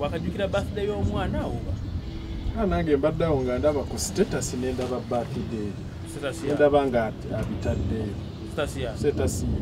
wakajjukira birthday y'omwana oba a ah, nange mbadde awo nga ndaba ku sitatasi nendaba bakideeri nendaba nga abitaddeyo setasiyo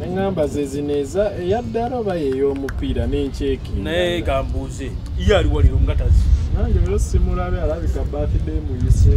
neŋŋamba zezineeza eyaddala oba yeey'omupiira nenkyekina naye gambuuze ye ali waliro nga tazi. Nange era simulabe alabika bathday muyise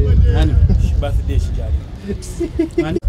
bathday kikyaliwo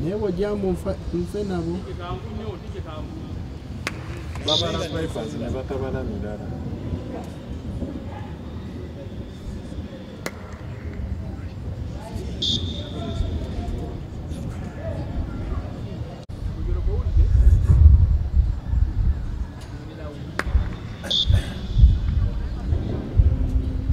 naye bwojambu nfe nabo. Babala fivers ne batabala mirala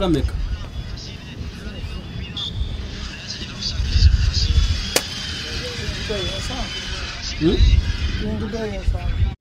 Kamek. Hmm?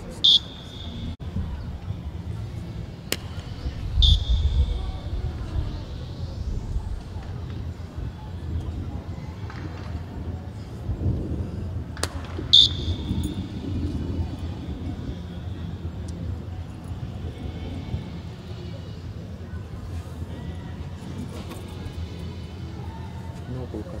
colocar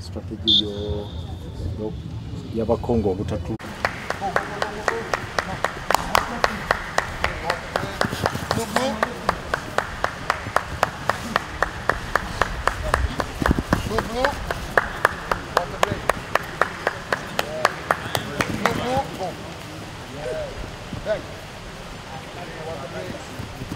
strategy yo, yo, y'abakongo obutatu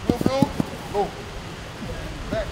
Go, go, go. Back.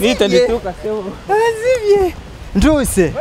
Nita nituka sio. Azivye. Nduse.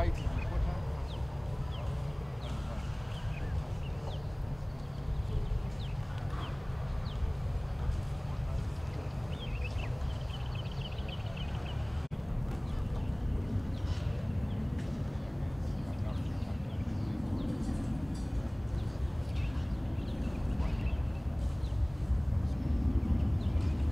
Why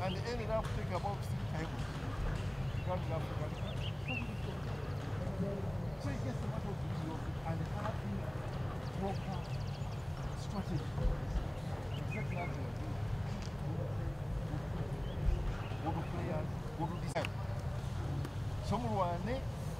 And ended up taking about three times. Regarding African countries. So it gets a matter of resources and having proper strategy. Exactly they are doing. Go to players, go to design. So mulwane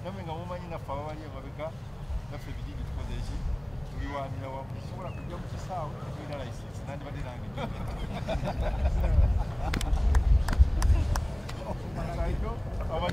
namwe nga mumanyi naffe ababali emabega naffe ebijigi tukoze eki tuliwanira wamu kisobola kujja mu kisaawe netulina license nandibadde nange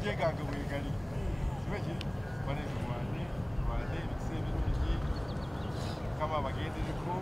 obyegange bwegali kiba kiri baleezi bwange bwange ebiseera ebirungi mukama abagendereko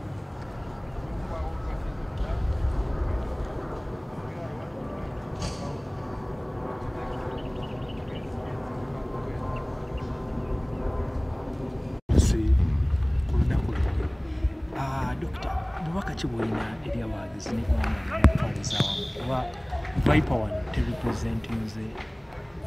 ki bwolina eri abawagizi neggwanga eritwaliza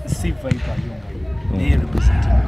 si viper yo nga yo naye representing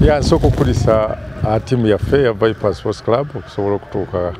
ya nsooka okukulisa ttiimu yaffe ya viper sports club okusobola okutuuka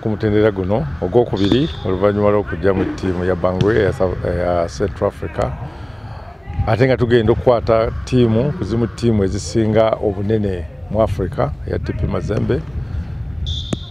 ku mutendera guno ogwokubiri oluvannyuma lw'okujja mu ttiimu ya bangwe eya central africa. Ate nga tugenda okukwata ttiimu ku zimu ttiimu ezisinga obunene mu africa eya tipi mazembe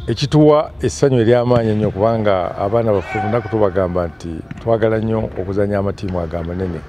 ekituwa essanyu ery'amaanyi ennyo kubanga abaana baffe lunaku tubagamba nti twagala nnyo okuzanya amatiimu ago amanene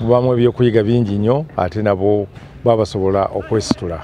mubamu ebyokuyiga bingi nnyo ate nabo baba basobola okwesitula.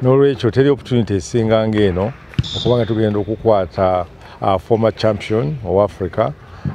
N'olwekyo teri opportunity esinga ng'eno okubanga tugenda okukwata uh, former champion owa africa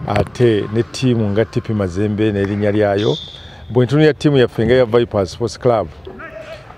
ate ne ttiimu nga tipi mazembe n'erinnya lyayo. Bwe ntunulira ttiimu yaffe nga ya vipers sports club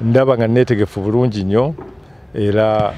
ndaba nga neetegefu bulungi nnyo era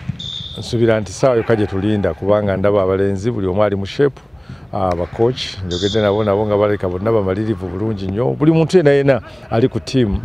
nsuubira nti saawa yokka gye tulinda kubanga ndaba abalenzi buli omu ali mu shepu abakoci njogedde nabo nabo nga baleka bonna bamalirivu bulungi nnyo. Buli muntu yena yena ali ku ttiimu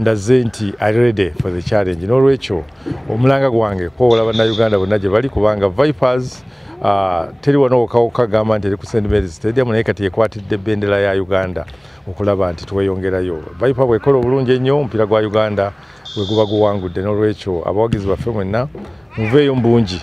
ndaze nti ali ready for the challenge. N'olwekyo omulanga gwange kwowola bannayuganda bonna gye bali kubanga vipers uh, teri wanowokawoka gamba nti eri ku st. Mary stadium naye kati yekwatidde ebendera ya uganda okulaba nti tweyongerayo. Viper bwekola obulungi ennyo omupiira gwa uganda bwe guba guwangudde. N'olwekyo abawagizi baffe mwenna muveeyo mu bungi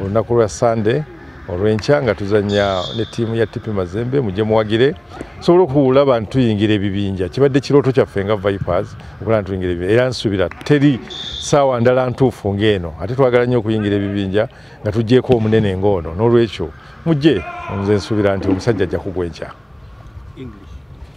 olunaku lwa sande olw'enkya nga tuzanya ne ttiimu ya tipi mazembe mujje muwagire. Tusobole okulaba nti tuyingira ebibinja. Kibadde kirooto kyaffe nga vipers okulaba nti tuyingira ebibinja. Era nsuubira teri saawa ndala ntuufu ng'eno. Ate twagala nnyo okuyingira ebibinja nga tuggyeko omunene ng'ono. N'olwekyo mujje nze nsuubira nti omusajja ajja kugwa enkya.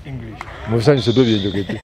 English. Mubisanyusiddwa byenjogedde.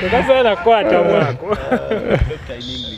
Tekasaana kukwata mwako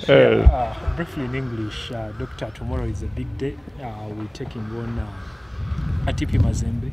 Uh, briefly in English, uh, Doctor, tomorrow is a big day. Uh, we're taking on uh, Atipi Mazembe.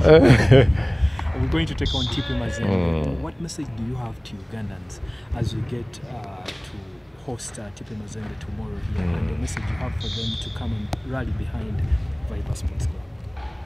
We're going to take on TP Mazembe. What message do you have to Ugandans as we get uh, to host uh, TP Mazembe tomorrow here? And the message you have for them to come and rally behind Viper Sports Club?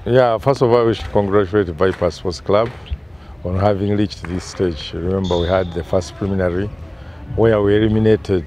Yeah, first of all, wish to congratulate Viper Sports Club on having reached this stage. Remember, we had the first preliminary where we eliminated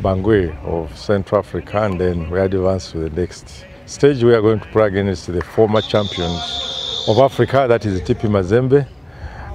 Bangui of Central Africa, and then we advanced to the next stage. We are going to play against the former champions of Africa, that is TP Mazembe.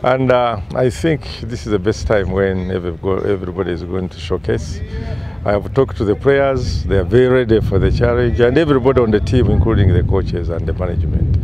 And uh, I think this is the best time when everybody is going to showcase. I have talked to the players, they are very ready for the challenge, and everybody on the team, including the coaches and the management.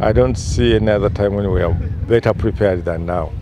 I don't see any other time when we are better prepared than now.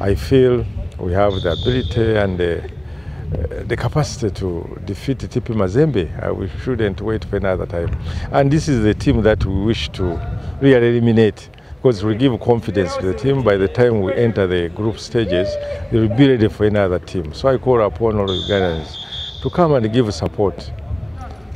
I feel we have the ability and the, uh, the capacity to defeat TP Mazembe. Uh, we shouldn't wait for another time. And this is the team that we wish to really eliminate because we give confidence to the team. By the time we enter the group stages, they will be ready for another team. So I call upon all Ugandans to come and give support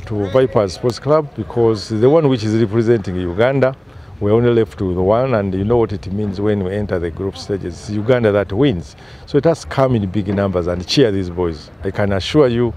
to Vipers Sports Club because the one which is representing Uganda, we're only left with one, and you know what it means when we enter the group stages. It's Uganda that wins. So it has come in big numbers and cheer these boys. I can assure you,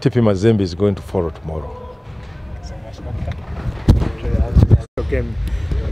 TP Mazembe is going to follow tomorrow. Again,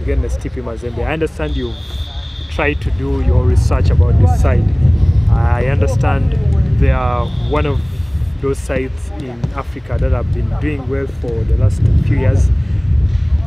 TP Mazembe. I understand you've tried to do your research about this side. I understand they are one of those sites in Africa that have been doing well for the last few years.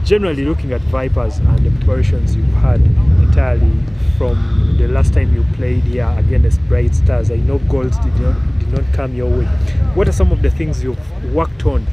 Generally, looking at Vipers and the preparations you've had entirely from the last time you played here against Bright Stars, I know goals did not, did not come your way. What are some of the things you've worked on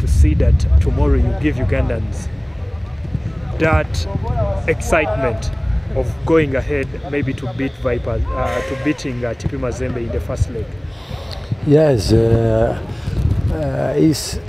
to see that tomorrow you give Ugandans that excitement of going ahead, maybe to beat Vipers, uh, to beating uh, TP Mazembe in the first leg? Yes, uh, uh, is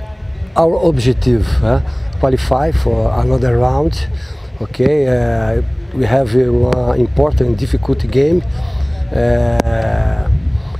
our objective huh? Qualify for another round. Okay, uh, we have uh, one important, difficult game uh,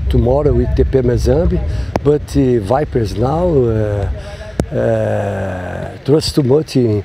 tomorrow with TP Mazembe, but uh, Vipers now uh, uh, trust too much in,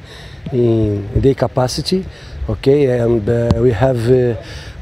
in their capacity. Okay, and we have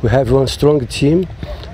we have one strong team.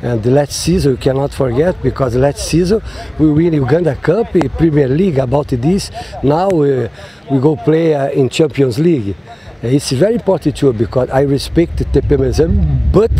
And last season, we cannot forget, because last season we win Uganda Cup, eh, Premier League, about this. Now uh, we go play uh, in Champions League. It's very important too, because I respect TP Mazembe, but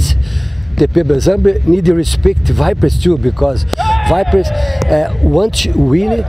TP Mazembe need to respect Vipers too, because Vipers uh, want to win.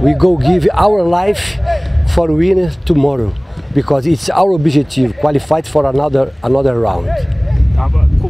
We go give our life for winning tomorrow, because it's our objective, qualified for another another round.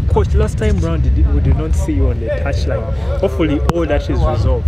Coach, last time round we did not see you on the touchline. Hopefully, all that is resolved.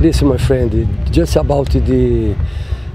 Listen, my friend, just about the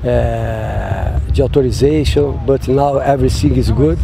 uh, the authorization, but now everything is good.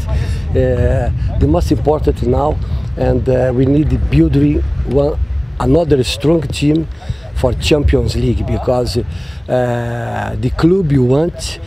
Uh, the most important now, and uh, we need building one another strong team for Champions League because uh, the club you want,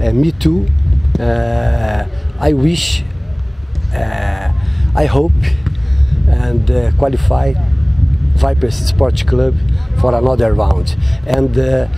uh, me too. Uh, I wish, I hope, and uh, qualify Vipers Sports Club for another round. And uh,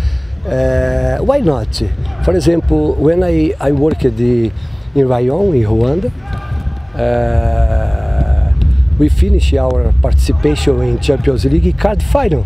uh, why not? For example, when I, I worked the, in Rayon, in Rwanda, uh, we finished our participation in Champions League card final.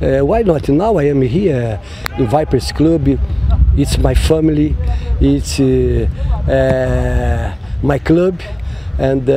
Uh, why not? Now I am here in Vipers Club. It's my family. It's uh, my club, and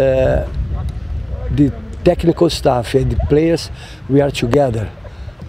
the technical staff and the players, we are together.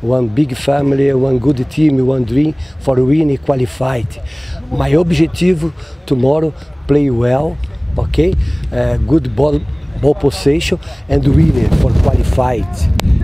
One big family, one good team, one dream for winning qualified. My objective tomorrow, play well, okay? Uh, good ball, ball possession and win it for qualified.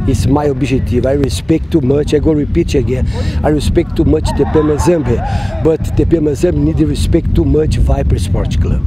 It's my objective. I respect too much. I go repeat again. I respect too much TP Mazembe, but TP Mazembe need to respect too much Viper Sports Club.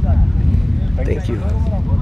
Thank you.